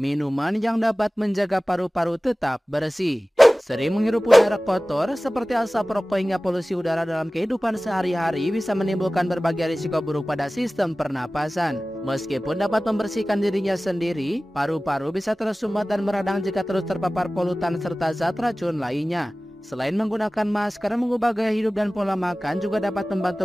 minuman yang dapat menjaga paru-paru tetap bersih. Sering menghirup udara kotor seperti asap rokok hingga polusi udara dalam kehidupan sehari-hari bisa menimbulkan berbagai risiko buruk pada sistem pernapasan. Meskipun dapat membersihkan dirinya sendiri, paru-paru bisa tersumbat dan meradang jika terus terpapar polutan serta zat racun lainnya. Selain menggunakan masker, mengubah gaya hidup dan pola makan juga dapat membantu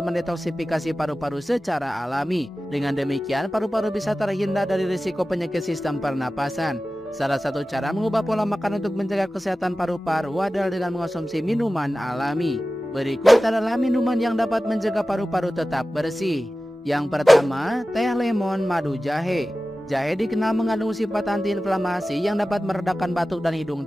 mendetoksifikasi paru-paru secara alami. Dengan demikian, paru-paru bisa terhindar dari risiko penyakit sistem pernapasan. Salah satu cara mengubah pola makan untuk menjaga kesehatan paru-paru adalah dengan mengonsumsi minuman alami. Berikut adalah minuman yang dapat menjaga paru-paru tetap bersih. Yang pertama, teh lemon madu jahe. Jahe dikenal mengandung sifat antiinflamasi yang dapat meredakan batuk dan hidung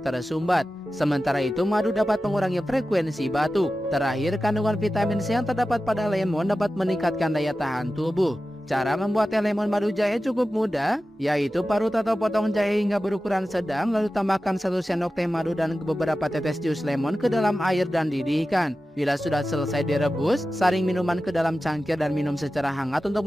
tersumbat. Sementara itu, madu dapat mengurangi frekuensi batuk. Terakhir, kandungan vitamin C yang terdapat pada lemon dapat meningkatkan daya tahan tubuh. Cara membuat teh lemon madu jahe cukup mudah, yaitu parut atau potong jahe hingga berukuran sedang, lalu tambahkan satu sendok teh madu dan beberapa tetes jus lemon ke dalam air dan didihkan. Bila sudah selesai direbus, saring minuman ke dalam cangkir dan minum secara hangat untuk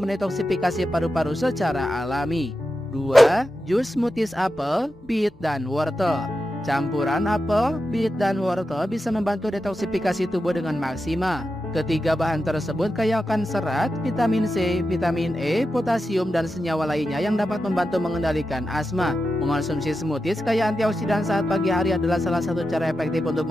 mendetoksifikasi paru-paru secara alami. 2. Jus smoothies apel, beet, dan wortel Campuran apel, beet, dan wortel bisa membantu detoksifikasi tubuh dengan maksimal. Ketiga bahan tersebut kaya akan serat, vitamin C, vitamin E, potasium, dan senyawa lainnya yang dapat membantu mengendalikan asma. Mengonsumsi smoothies kaya antioksidan saat pagi hari adalah salah satu cara efektif untuk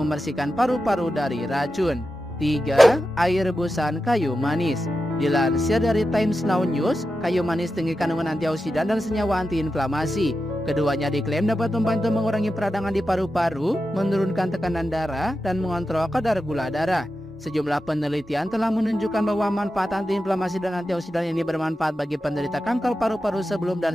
membersihkan paru-paru dari racun. 3. Air rebusan kayu manis Dilansir dari Times Now News, kayu manis tinggi kandungan antioksidan dan senyawa antiinflamasi. Keduanya diklaim dapat membantu mengurangi peradangan di paru-paru, menurunkan tekanan darah, dan mengontrol kadar gula darah. Sejumlah penelitian telah menunjukkan bahwa manfaat antiinflamasi dan antioksidan ini bermanfaat bagi penderita kanker paru-paru sebelum dan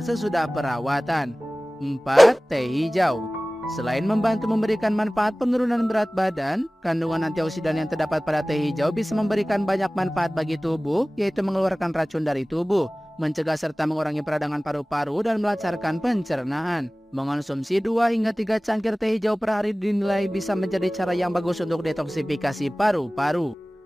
sesudah perawatan. 4. Teh hijau Selain membantu memberikan manfaat penurunan berat badan, kandungan antioksidan yang terdapat pada teh hijau bisa memberikan banyak manfaat bagi tubuh, yaitu mengeluarkan racun dari tubuh, mencegah serta mengurangi peradangan paru-paru dan melancarkan pencernaan. Mengonsumsi 2 hingga 3 cangkir teh hijau per hari dinilai bisa menjadi cara yang bagus untuk detoksifikasi paru-paru.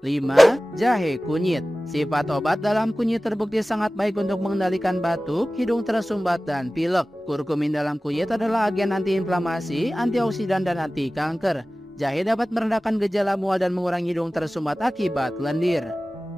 5. Jahe kunyit Sifat obat dalam kunyit terbukti sangat baik untuk mengendalikan batuk, hidung tersumbat, dan pilek. Kurkumin dalam kunyit adalah agen antiinflamasi, antioksidan, dan anti kanker. Jahe dapat merendahkan gejala mual dan mengurangi hidung tersumbat akibat lendir.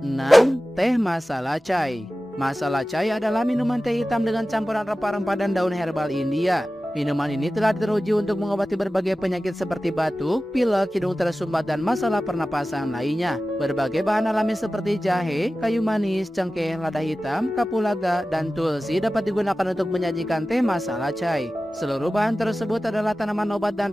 6. Teh masala chai Masala chai adalah minuman teh hitam dengan campuran rempah-rempah dan daun herbal India. Minuman ini telah teruji untuk mengobati berbagai penyakit seperti batuk, pilek, hidung tersumbat, dan masalah pernapasan lainnya. Berbagai bahan alami seperti jahe, kayu manis, cengkeh, lada hitam, kapulaga, dan tulsi dapat digunakan untuk menyajikan teh masala chai. Seluruh bahan tersebut adalah tanaman obat dan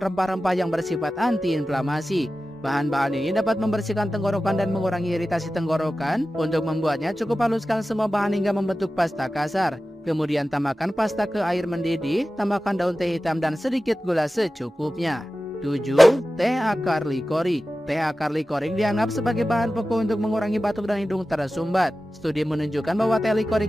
rempah-rempah yang bersifat antiinflamasi. Bahan-bahan ini dapat membersihkan tenggorokan dan mengurangi iritasi tenggorokan. Untuk membuatnya cukup haluskan semua bahan hingga membentuk pasta kasar. Kemudian tambahkan pasta ke air mendidih, tambahkan daun teh hitam dan sedikit gula secukupnya. 7. Teh akar likorik Teh akar likorik dianggap sebagai bahan pokok untuk mengurangi batuk dan hidung tersumbat. Studi menunjukkan bahwa teh likorik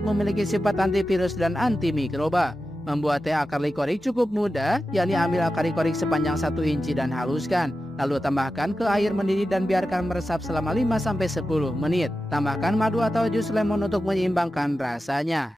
memiliki sifat antivirus dan antimikroba. Membuat teh akar likorik cukup mudah, yakni ambil akar likorik sepanjang 1 inci dan haluskan. Lalu tambahkan ke air mendidih dan biarkan meresap selama 5-10 menit. Tambahkan madu atau jus lemon untuk menyeimbangkan rasanya.